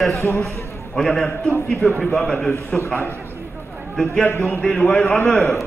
la souche, regardez un tout petit peu plus bas, de Socrate, de Gabion, d'Éloi et de Rameur.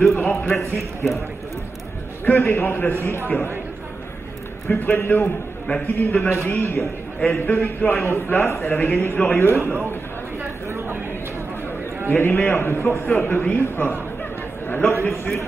Deux grands classiques, que des grands classiques. Plus près de nous, ma Kiline de Mazille, elle, deux victoires et onze places, elle avait gagné glorieuse. Il y a des mères de forceurs de vif, à l'Ordre du Sud,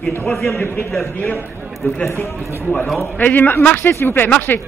qui est troisième du prix de l'avenir, de classique qui se court à Nantes. Allez-y, ma- marchez s'il vous plaît, marchez.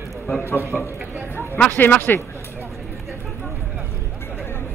Marchez, marchez.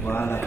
Voilà.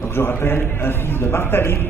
Donc je rappelle, un fils de Martaline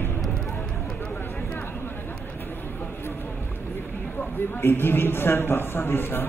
et divine sainte par Saint des Saints.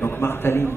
Donc Martaline,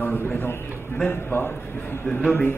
et le présente même pas, il suffit de nommer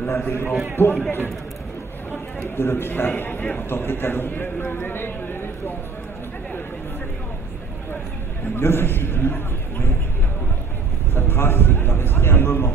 l'un des grands pontes de l'hôpital en tant qu'étalon. Il ne fusille plus, mais sa trace va rester un moment.